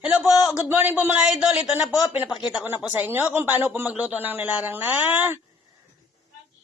Hello po, good morning po mga idol. Ito na po, pinapakita ko na po sa inyo kung paano po magluto ng nilarang na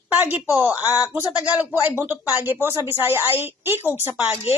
pagi po. Ah, kung sa Tagalog po ay buntot pagi po, sa Bisaya ay ikog sa pagi.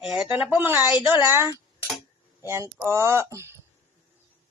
Ayan, ito na po mga idol ha. Ayan po.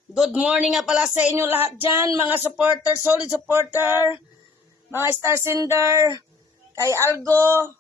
Good morning nga pala sa inyo lahat dyan, mga supporter, solid supporter, mga star sender, kay Algo,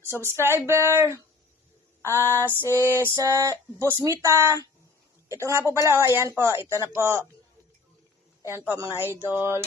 subscriber, Ah, si Sir Busmita. Ito nga po pala, oh, ayan po, ito na po. Ayan po mga idol.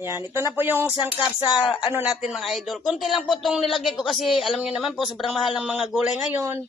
Ayan, ito na po yung sangkap sa ano natin mga idol. Kunti lang po itong nilagay ko kasi alam niyo naman po, sobrang mahal ng mga gulay ngayon.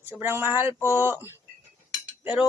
Sobrang mahal po. Pero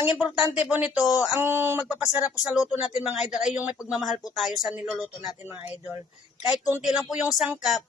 ang importante po nito, ang magpapasarap po sa luto natin mga idol ay yung may pagmamahal po tayo sa niluluto natin mga idol. Kahit kunti lang po yung sangkap,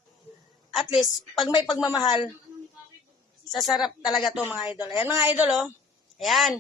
at least, pag may pagmamahal, sasarap talaga to mga idol. Ayan mga idol, oh. Ayan.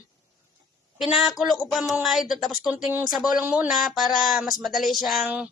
Pinakulo ko pa mga idol, tapos kunting sabaw lang muna para mas madali siyang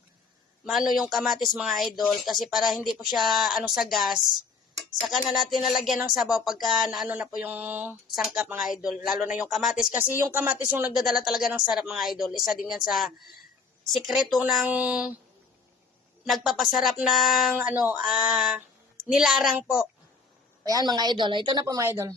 maano yung kamatis mga idol. Kasi para hindi po siya ano sa gas. Saka na natin nalagyan ng sabaw pagka naano na po yung sangkap mga idol. Lalo na yung kamatis. Kasi yung kamatis yung nagdadala talaga ng sarap mga idol. Isa din yan sa sikreto ng nagpapasarap ng ano ah nilarang po. Ayan mga idol. Ito na po mga idol.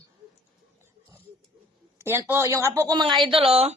Ayan po, yung apo ko mga idol oh.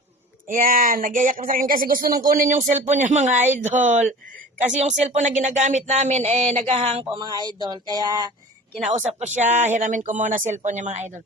Ayan, nagyayak sa akin kasi gusto nang kunin yung cellphone niya mga idol. Kasi yung cellphone na ginagamit namin eh nagahang po mga idol. Kaya kinausap ko siya, hiramin ko muna cellphone niya mga idol.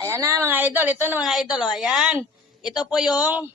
Ayan na mga idol, ito na mga idol oh. Ayan. Ito po yung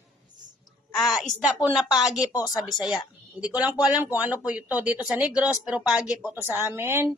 ah isda po na pagi po sa Bisaya. Hindi ko lang po alam kung ano po ito dito sa Negros, pero pagi po to sa amin.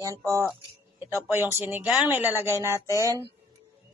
Ayan po. Ito po yung sinigang na ilalagay natin.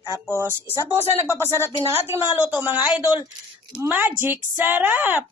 Tapos, isa po sa nagpapasarap din ng ating mga luto, mga idol, magic sarap.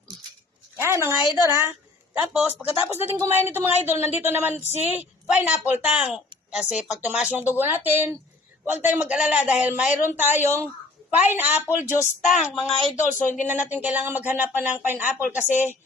Yan, mga idol, ha? Tapos, pagkatapos natin kumain nito, mga idol, nandito naman si pineapple tang. Kasi pag tumaas yung dugo natin, huwag tayong mag-alala dahil mayroon tayong pineapple juice tang, mga idol. So, hindi na natin kailangan maghanapan ng pineapple kasi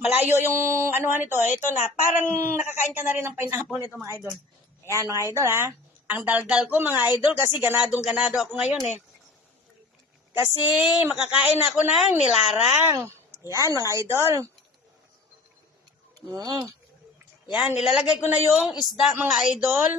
malayo yung anuhan nito. Ito na, parang nakakain ka na rin ng pineapple nito, mga idol. Ayan, mga idol, ha? Ang daldal ko, mga idol, kasi ganadong ganado ako ngayon, eh. Kasi makakain ako ng nilarang. Ayan, mga idol. Mm. Yan, nilalagay ko na yung isda, mga idol.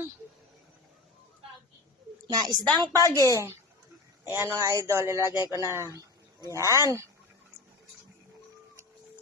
Na isdang pagi. Ayan, mga idol, ilalagay ko na. Ayan.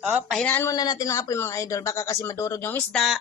Oh, pahinaan muna natin ng apoy mga idol. Baka kasi madurog yung isda.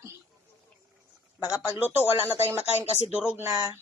Baka pagluto, wala na tayong makain kasi durog na.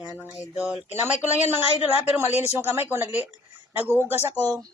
Yan mga idol. Kinamay ko lang yan mga idol ha, pero malinis yung kamay ko. Nagli naghuhugas ako.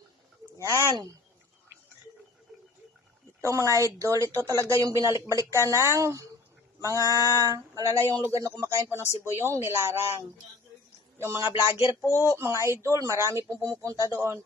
Yan. Ito mga idol, ito talaga yung binalik-balik ka ng mga malalayong lugar na kumakain po ng sibuyong nilarang. Yung mga vlogger po, mga idol, marami pong pumupunta doon.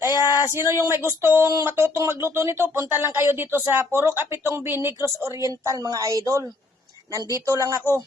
Kaya sino yung may gustong matutong magluto nito, punta lang kayo dito sa Purok Apitong B, Negros Oriental, mga idol. Nandito lang ako.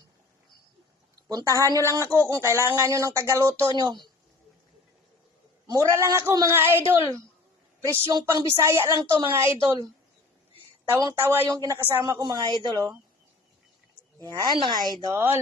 Puntahan nyo lang ako kung kailangan nyo ng tagaluto nyo. Mura lang ako, mga idol. Presyong pang Bisaya lang to, mga idol. Tawang-tawa yung kinakasama ko, mga idol, oh. Yan, mga idol.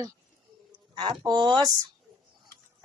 Tapos,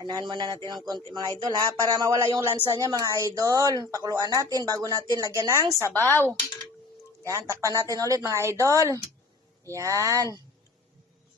Anahan muna natin ng konti mga idol ha, para mawala yung lansa niya mga idol. Pakuluan natin bago natin lagyan ng sabaw. Yan, takpan natin ulit mga idol. Yan.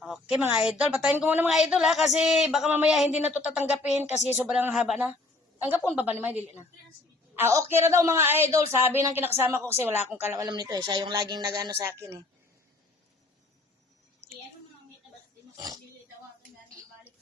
Okay mga idol, patayin ko muna mga idol ha, kasi baka mamaya hindi na ito tatanggapin kasi sobrang haba na. Tanggapon pa ba ni May Dili na? Ah, okay na daw mga idol, sabi ng kinakasama ko kasi wala akong alam nito eh. Siya yung laging nagano sa akin eh.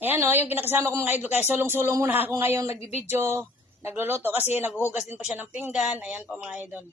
Ayan o, yung kinakasama ko mga idol, kaya sulong-sulong muna ako ngayon nagbibideo, nagluluto kasi naghuhugas din pa siya ng pinggan. Ayan po mga idol.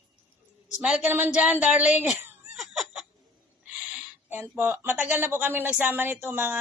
Smile ka naman dyan, darling. Ayan po. Matagal na po kami nagsama nito, mga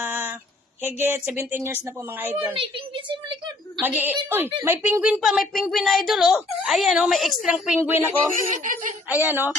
higit 17 years na po mga idol. May penguin sa likod. Magi Uy, may penguin pa, may penguin idol oh. Ayan oh, may extra penguin ako. Ayan oh.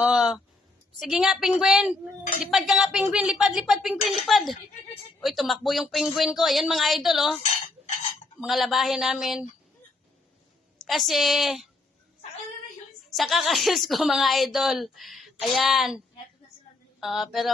Oh. Sige nga, penguin. Lipad ka nga, penguin. Lipad, lipad, penguin, lipad. Uy, tumakbo yung penguin ko. Ayan mga idol oh. Mga labahin namin. Kasi, sa kakayos ko mga idol. Ayan. Ah, pero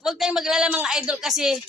huwag tayong maglala mga idol kasi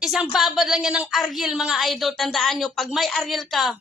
isang babad lang yan ng argil mga idol. Tandaan nyo, pag may argil ka,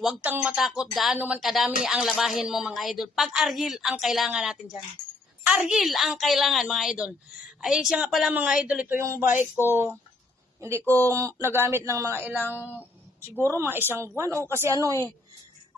huwag kang matakot gaano man kadami ang labahin mo mga idol. Pag argil ang kailangan natin dyan. Argil ang kailangan mga idol. Ay siya nga pala mga idol, ito yung bike ko. Hindi ko nagamit ng mga ilang, siguro mga isang buwan o kasi ano eh.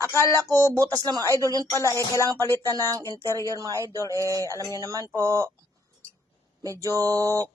Akala ko butas lang mga idol, yun pala eh, kailangan palitan ng interior mga idol. Eh, alam niyo naman po, medyo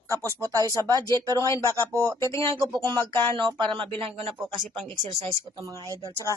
kapos po tayo sa budget. Pero ngayon baka po, titingnan ko po kung magkano para mabilhan ko na po kasi pang exercise ko to mga idol. Tsaka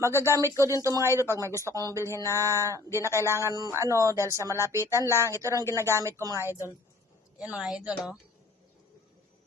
magagamit ko din to mga idol pag may gusto kong bilhin na di na kailangan ano dahil sa malapitan lang. Ito lang ginagamit ko mga idol. Yan mga idol oh.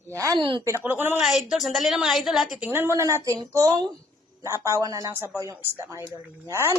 Yan, pinakulo ko na mga idol. Sandali na mga idol ha. Titingnan muna natin kung naapawan na ng sabaw yung isda mga idol. Yan.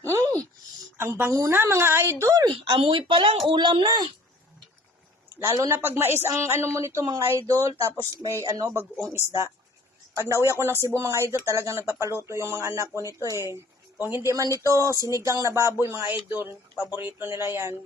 Hmm, ang bango na mga idol. Amoy pa lang, ulam na. Lalo na pag mais ang ano mo nito mga idol, tapos may ano, bagoong isda. Pag nauwi ako ng Cebu mga idol, talagang nagpapaluto yung mga anak ko nito eh. Kung hindi man nito, sinigang na baboy mga idol. Paborito nila yan.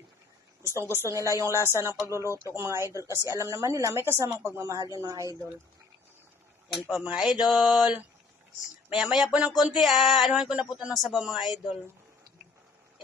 Gustong gusto nila yung lasa ng pagluluto ko mga idol kasi alam naman nila may kasamang pagmamahal yung mga idol. Yan po mga idol. Maya-maya po ng konti, ah, anuhan ko na po ito ng sabaw mga idol.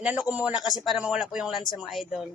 Inano ko muna kasi para mawala po yung lansa mga idol.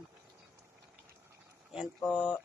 Yan po.